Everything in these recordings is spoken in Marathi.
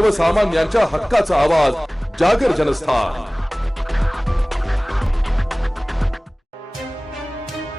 सर्वसामान्यांच्या हक्काचा आवाज जागर जनस्थान.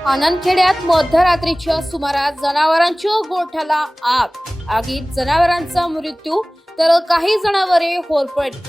आनंदखेड्यात मध्यरात्रीच्या सुमारास जनावरांच्या गोठ्याला आग. आगीत जनावरांचा मृत्यू तर काही जनावरे होरपळली.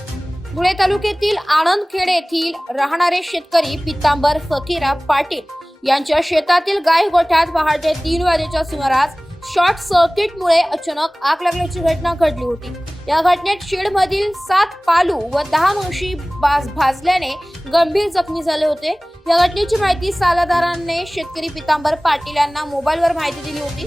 धुळे तालुक्यातील आनंदखेड येथील राहणारे शेतकरी पितांबर फकीरा पाटील यांच्या शेतातील गाय गोठ्यात पहाटे तीन वाजेच्या सुमारास शॉर्ट सर्किटमुळे अचानक आग लागल्याची घटना घडली होती. या घटनेत शेडमधील सात पालू व दहा म्हशी भाजल्याने गंभीर जखमी झाले होते. या घटनेची माहिती सालादारांनी शेतकरी पितांबर पाटील यांना मोबाईलवर माहिती दिली होती.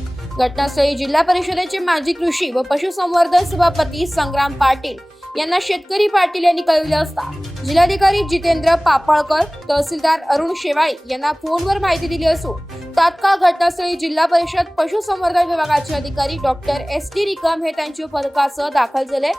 घटनास्थळी जिल्हा परिषदेचे माजी कृषी व पशुसंवर्धन सभापती संग्राम पाटील यांना शेतकरी पाटील यांनी कळविले असता. जिल्हाधिकारी जितेंद्र पापळकर तहसीलदार अरुण शेवाळे यांना फोनवर माहिती दिली असून तात्काळ घटनास्थळी जिल्हा परिषद पशुसंवर्धन विभागाचे अधिकारी डॉक्टर एस टी निकम हे त्यांच्या पथकासह दाखल झाले.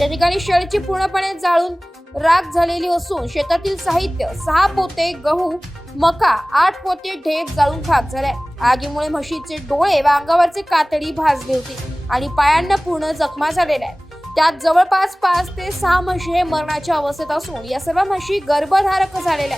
या ठिकाणी शेळीची पूर्णपणे जाळून राख झालेली असून शेतातील साहित्य सहा पोते गहू मका आठ पोते ढेप जाळून खाक झाले. आगीमुळे म्हशीचे डोळे व अंगावरचे कातडी भाजली होती आणि पायांना पूर्ण जखमा झालेल्या आहेत. त्यात जवळपास पाच ते सहा म्हशी हे मरणाच्या अवस्थेत असून या सर्व म्हशी गर्भधारक झालेल्या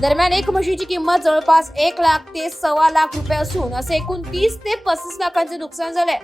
दरम्यान एक म्हशीची किंमत जवळपास एक लाख ते सव्वा लाख रुपये असून असे एकूण तीस ते पस्तीस लाखांचे नुकसान झाले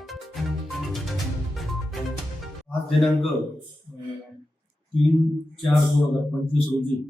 आज दिनांक तीन चार दोन हजार पंचवीस रोजी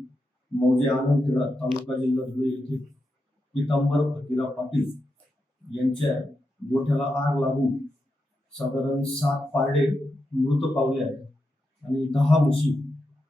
मौजे आनंदखेडा तालुका जिल्हा धुळे येथे पितांबर फकीरा पाटील यांच्या गोठ्याला आग लागून साधारण सात पारडे मृत पावले आहेत. आणि दहा म्हशी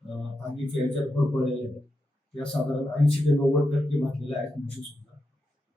आगीच्या याच्यात भर पडलेल्या आहेत. या साधारण ऐंशी ते नव्वद टक्के भाजलेल्या आहेत म्हशी सुद्धा.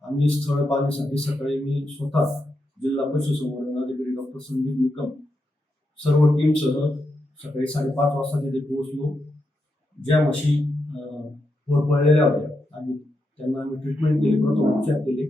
आम्ही स्थळ पाहण्यासाठी सकाळी मी स्वतः जिल्हा पशुसंवर्धन अधिकारी डॉक्टर संदीप निकम सर्व टीमसह सकाळी साडेपाच वाजता तिथे पोहोचलो. ज्या म्हशी होरपळलेल्या होत्या आणि त्यांना आम्ही ट्रीटमेंट केली परत उपचार केले.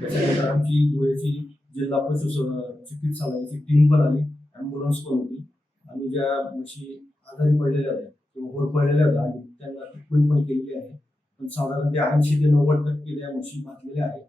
त्याच्यानंतर आमची धुळ्याची जिल्हा पशु स- चिकित्सालयाची टीम पण आली ॲम्ब्युलन्स पण होती. आणि ज्या म्हशी आजारी पडलेल्या होत्या किंवा होरपळलेल्या होत्या आणि त्यांना ट्रीटमेंट पण केलेली आहे. पण साधारण ते ऐंशी ते नव्वद टक्के त्या म्हशी भाजलेल्या आहेत.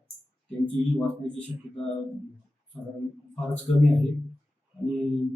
त्यांची वाचण्याची शक्यता साधारण फारच कमी आहे. आणि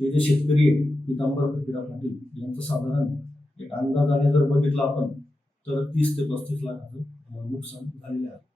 ते जे शेतकरी आहेत पितांबर फकीरा पाटील यांचं साधारण एक अंदाजाने जर बघितलं आपण तर तीस ते पस्तीस लाखाचं नुकसान झालेलं आहे.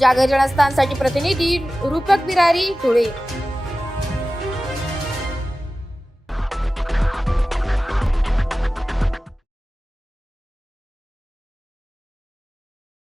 जागर जनस्थानसाठी प्रतिनिधी रूपक बिरारी धुळे.